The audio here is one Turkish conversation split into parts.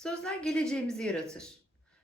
Sözler geleceğimizi yaratır.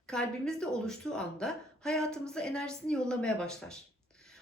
Kalbimizde oluştuğu anda hayatımıza enerjisini yollamaya başlar.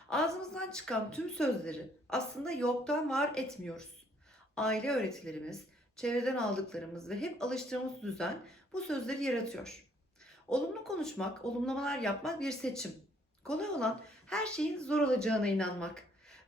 Ağzımızdan çıkan tüm sözleri aslında yoktan var etmiyoruz. Aile öğretilerimiz, çevreden aldıklarımız ve hep alıştığımız düzen bu sözleri yaratıyor. Olumlu konuşmak, olumlamalar yapmak bir seçim. Kolay olan her şeyin zor olacağına inanmak.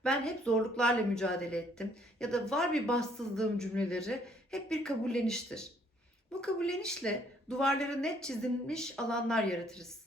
Ben hep zorluklarla mücadele ettim ya da var bir bahtsızlığım cümleleri hep bir kabulleniştir. Bu kabullenişle duvarlara net çizilmiş alanlar yaratırız.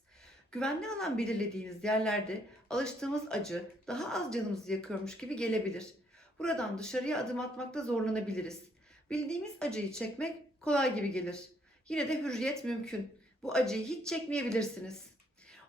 Güvenli alan belirlediğiniz yerlerde alıştığımız acı daha az canımızı yakıyormuş gibi gelebilir. Buradan dışarıya adım atmakta zorlanabiliriz. Bildiğimiz acıyı çekmek kolay gibi gelir. Yine de hürriyet mümkün. Bu acıyı hiç çekmeyebilirsiniz.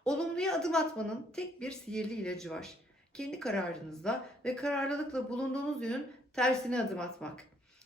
Olumluya adım atmanın tek bir sihirli ilacı var. Kendi kararınızla ve kararlılıkla bulunduğunuz yönün tersine adım atmak.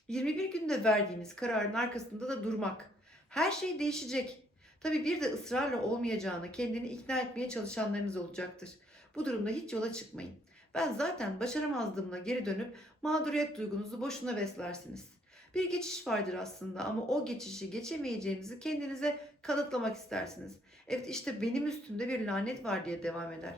21 günde verdiğiniz kararın arkasında da durmak. Her şey değişecek. Tabii bir de ısrarla olmayacağını kendini ikna etmeye çalışanlarınız olacaktır. Bu durumda hiç yola çıkmayın. Ben zaten başaramazdığımla geri dönüp mağduriyet duygunuzu boşuna beslersiniz. Bir geçiş vardır aslında ama o geçişi geçemeyeceğinizi kendinize kanıtlamak istersiniz. Evet işte benim üstümde bir lanet var diye devam eder.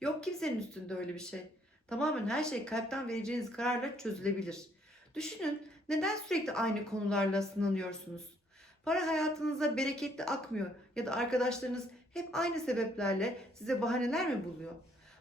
Yok kimsenin üstünde öyle bir şey. Tamamen her şey kalpten vereceğiniz kararla çözülebilir. Düşünün neden sürekli aynı konularla sınanıyorsunuz? Para hayatınıza bereketli akmıyor ya da arkadaşlarınız hep aynı sebeplerle size bahaneler mi buluyor?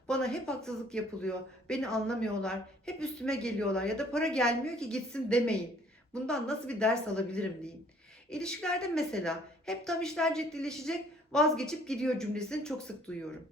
Bana hep haksızlık yapılıyor, beni anlamıyorlar, hep üstüme geliyorlar ya da para gelmiyor ki gitsin demeyin. Bundan nasıl bir ders alabilirim deyin. İlişkilerde mesela hep tam işler ciddileşecek, vazgeçip gidiyor cümlesini çok sık duyuyorum.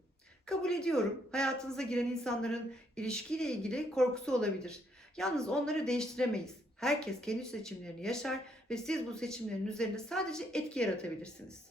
Kabul ediyorum. Hayatınıza giren insanların ilişkiyle ilgili korkusu olabilir. Yalnız onları değiştiremeyiz. Herkes kendi seçimlerini yaşar ve siz bu seçimlerin üzerinde sadece etki yaratabilirsiniz.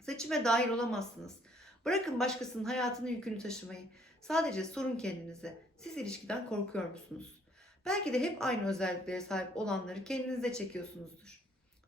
Seçime dahil olamazsınız. Bırakın başkasının hayatının yükünü taşımayı. Sadece sorun kendinize. Siz ilişkiden korkuyor musunuz? Belki de hep aynı özelliklere sahip olanları kendinize çekiyorsunuzdur.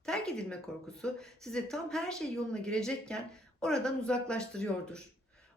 Terk edilme korkusu sizi tam her şey yoluna girecekken oradan uzaklaştırıyordur.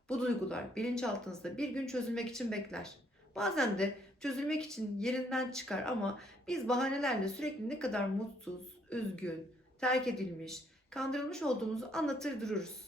Bu duygular bilinçaltınızda bir gün çözülmek için bekler. Bazen de çözülmek için yerinden çıkar ama biz bahanelerle sürekli ne kadar mutsuz, üzgün, terk edilmiş, kandırılmış olduğumuzu anlatır dururuz.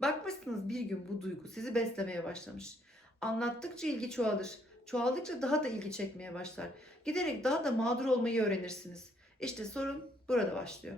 Bakmışsınız bir gün bu duygu sizi beslemeye başlamış. Anlattıkça ilgi çoğalır. Çoğaldıkça daha da ilgi çekmeye başlar. Giderek daha da mağdur olmayı öğrenirsiniz. İşte sorun burada başlıyor.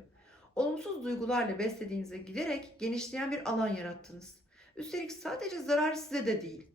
Olumsuz duygularla beslediğinize giderek genişleyen bir alan yarattınız. Üstelik sadece zarar size de değil.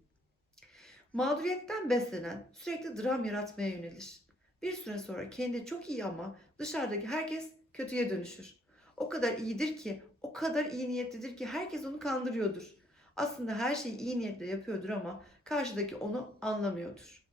Mağduriyetten beslenen sürekli dram yaratmaya yönelir. Bir süre sonra kendi çok iyi ama dışarıdaki herkes kötüye dönüşür. O kadar iyidir ki, o kadar iyi niyetlidir ki herkes onu kandırıyordur. Aslında her şeyi iyi niyetle yapıyordur ama karşıdaki onu anlamıyordur.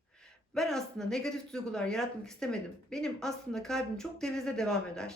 Ben aslında negatif duygular yaratmak istemedim. Benim aslında kalbim çok temizde devam eder.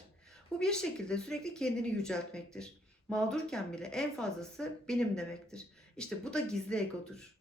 Bu bir şekilde sürekli kendini yüceltmektir. Mağdurken bile en fazlası benim demektir. İşte bu da gizli egodur.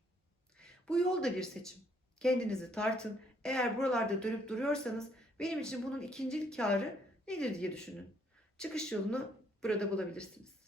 Bu yol da bir seçim. Kendinizi tartın. Eğer buralarda dönüp duruyorsanız benim için bunun ikinci karı nedir diye düşünün. Çıkış yolunu burada bulabilirsiniz.